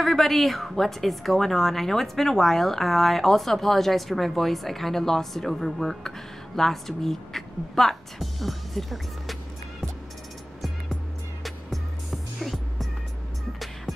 everybody, what is going on? I know it's been a while. I also apologize for my voice. I kind of lost it over work last week, but oh, is it?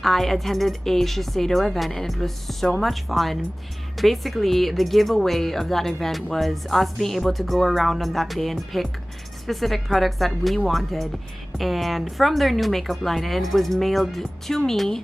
I attended a Shiseido event and it was so much fun. Basically, the giveaway of that event was us being able to go around on that day and pick specific products that we wanted and from their new makeup line and it was mailed to me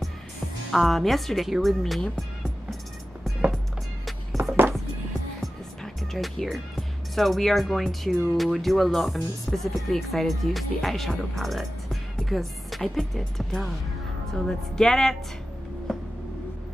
um, yesterday here with me. This package right here. So we are going to do a look. I'm specifically excited to use the eyeshadow palette because I picked it. Duh. So let's get it.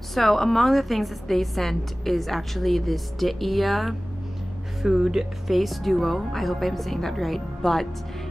So among the things that they sent is actually this Daiya Fude Face Duo. I hope I'm saying that right, but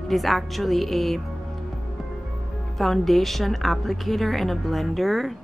it is actually a foundation applicator and a blender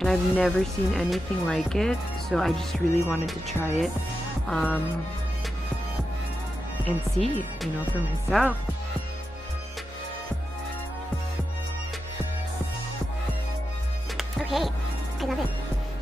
and I've never seen anything like it so I just really wanted to try it um, and see you know for myself. Okay I love it.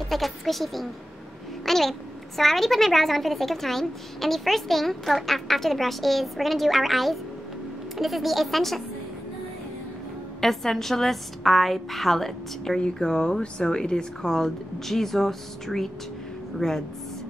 It's like a squishy thing. Anyway so I already put my brows on for the sake of time and the first thing well after the brush is we're gonna do our eyes. And this is the essential Essentialist Eye Palette. There you go. So it is called Jizoh Street Reds.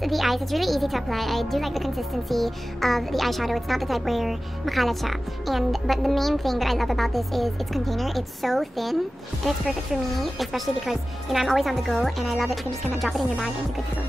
The eyes. It's really easy to apply. I do like the consistency of the eyeshadow. It's not the type where makalat siya. And but the main thing that I love about this is its container. It's so thin and it's perfect for me, especially because you know I'm always on the go and I love it. you can just kind of drop it in your bag and you're good to go.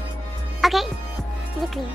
Okay, is it clear?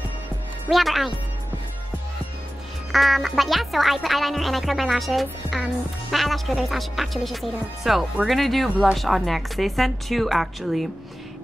We have our eyes. Um, but yeah, so I put eyeliner and I curled my lashes. Um, my eyelash curler is actually Shiseido. So we're gonna do blush on next. They sent two actually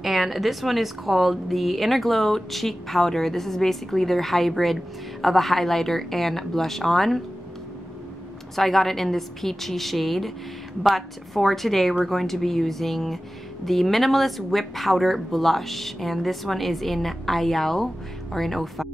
and this one is called the Inner Glow Cheek Powder. This is basically their hybrid of a highlighter and blush on. So I got it in this peachy shade. But for today, we're going to be using the Minimalist Whip Powder Blush. And this one is in Ayao or in 05.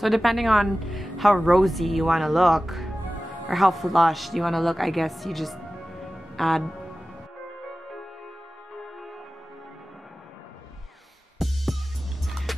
So depending on how rosy you want to look or how flushed you want to look, I guess you just add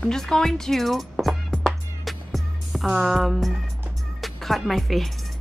I'm just going to um, cut my face.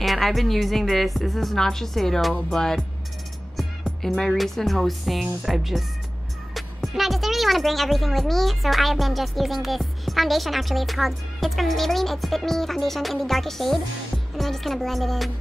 And I've been using this. This is not Shiseido, but in my recent hostings, I've just... And I just didn't really want to bring everything with me, so I have been just using this foundation actually. It's called, it's from Maybelline. It's Fit Me foundation in the darkest shade. And then I just of blend it in.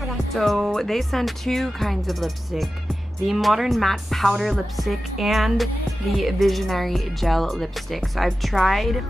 Okay. So they sent two kinds of lipstick. The Modern Matte Powder Lipstick and the Visionary Gel Lipstick. So I've tried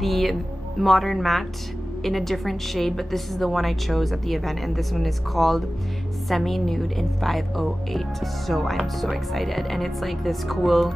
the Modern Matte in a different shade, but this is the one I chose at the event, and this one is called Semi Nude in 508. So I'm so excited, and it's like this cool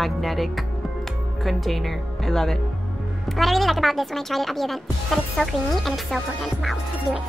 magnetic container. I love it. What I really like about this when I tried it at the event is that it's so creamy and it's so potent. Wow, let's do it.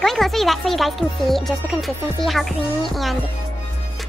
Going closer you guys, so you guys can see just the consistency, how creamy and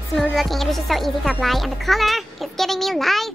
smooth looking. It was just so easy to apply and the color is giving me life.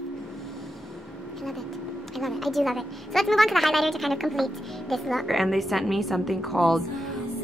I love it. I love it. I do love it. So let's move on to the highlighter to kind of complete this look. And they sent me something called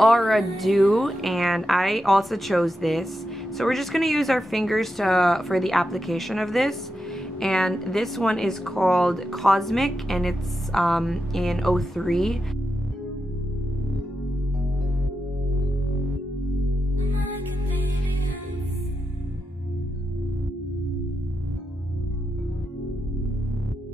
Aura Dew and I also chose this. So we're just going to use our fingers to, for the application of this. And this one is called Cosmic and it's um, in 03.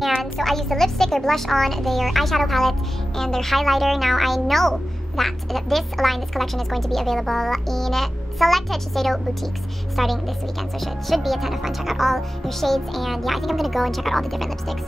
And so I used the lipstick, their blush on, their eyeshadow palette, and their highlighter. Now I know that this line, this collection is going to be available in selected Shiseido boutiques starting this weekend. So should should be a ton of fun. Check out all their shades and yeah, I think I'm gonna go and check out all the different lipsticks.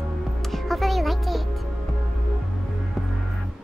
Hopefully you liked it.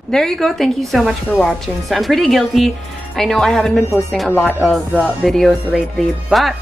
There you go. Thank you so much for watching. So I'm pretty guilty. I know I haven't been posting a lot of uh, videos lately, but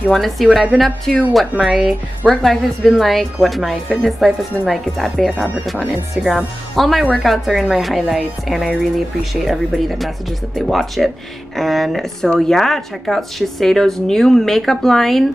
if you want to see what I've been up to, what my work life has been like, what my fitness life has been like, it's at Bea Fabregas on Instagram. All my workouts are in my highlights and I really appreciate everybody that messages that they watch it. And so yeah, check out Shiseido's new makeup line.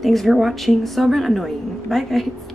Thanks for watching. Sobrang annoying. Bye guys.